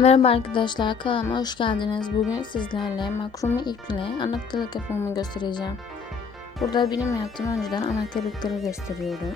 Merhaba arkadaşlar kanalıma hoş geldiniz. Bugün sizlerle makrome iple anahtarlık yapımını göstereceğim. Burada benim yaptığım önceden anahtarlıkları gösteriyorum.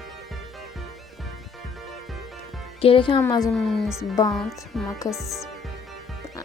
Gereken malzememiz bant, makas,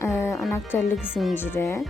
e, anahtarlık zinciri.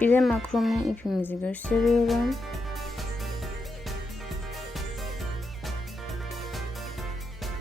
Bir de makrome ipimizi gösteriyorum.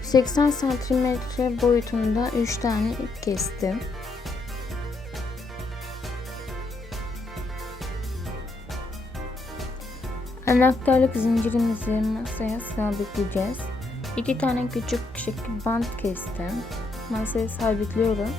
...80 santimetre boyutunda 3 tane ip kestim. Anahtarlık zincirimizi masaya sabitleyeceğiz. 2 tane küçük şekil bant kestim. Masaya sabitliyorum.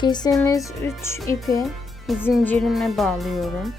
Kestiğimiz 3 ipi zincirime bağlıyorum.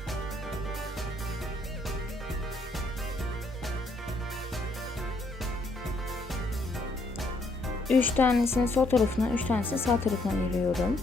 Üç tanesini sol tarafına, üç tanesini sağ tarafına ayırıyorum.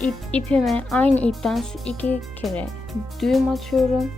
İp, ipime aynı ipten iki kere düğüm atıyorum.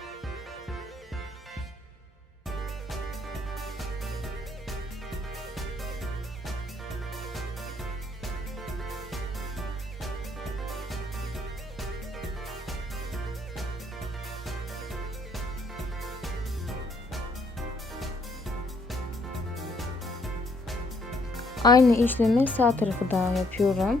Aynı işlemi sağ tarafı da yapıyorum.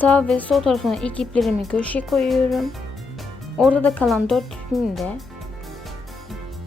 Sağ ve sol tarafına ilk iplerimi köşeye koyuyorum. Orada da kalan dört ipimi de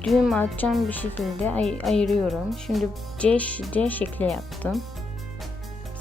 düğüm atacağım bir şekilde ay ayırıyorum. Şimdi C, C şekli yaptım.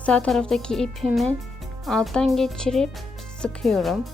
Sağ taraftaki ipimi alttan geçirip sıkıyorum.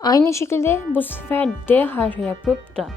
Aynı şekilde bu sefer D harfi yapıp da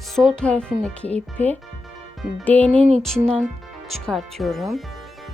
sol tarafındaki ipi D'nin içinden çıkartıyorum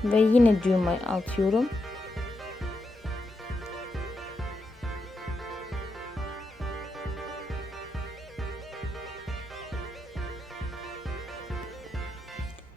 ve yine düğüm atıyorum.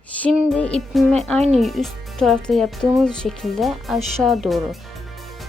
Şimdi ipimi aynı üst tarafta yaptığımız şekilde aşağı doğru.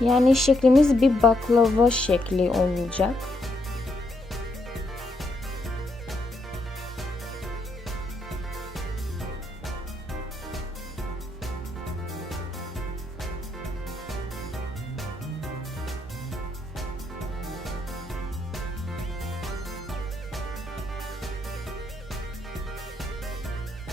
Yani şeklimiz bir baklava şekli olacak.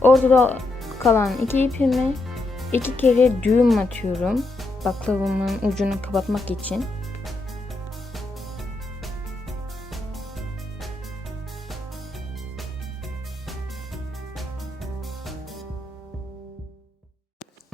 Ortada kalan iki ipimi iki kere düğüm atıyorum. Baklavamın ucunu kapatmak için.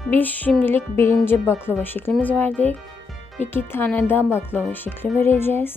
Biz şimdilik birinci baklava şeklimiz verdik. İki tane daha baklava şekli vereceğiz.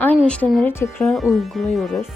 Aynı işlemleri tekrar uyguluyoruz.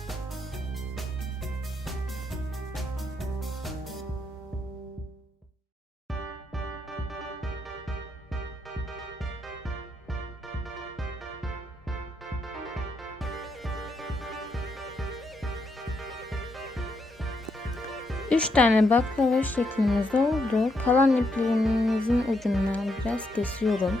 3 tane baklava şeklimiz oldu. Kalan iplerimizin ucundan biraz kesiyorum.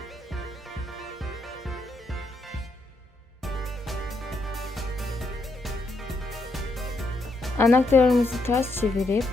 Anahtarımızı ters çevirip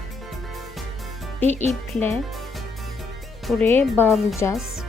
bir iple buraya bağlayacağız.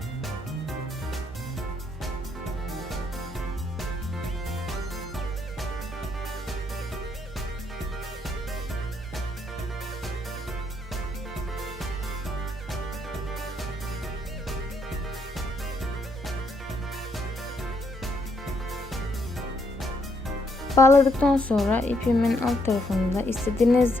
Bağladıktan sonra ipimin alt tarafında istediğiniz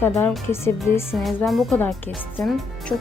kadar kesebilirsiniz. Ben bu kadar kestim. Çok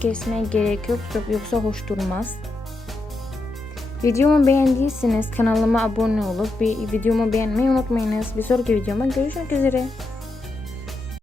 kesmeye gerek yok yoksa hoş durmaz. Videomu beğendiyseniz kanalıma abone olup bir videomu beğenmeyi unutmayınız. Bir sonraki videoma görüşmek üzere.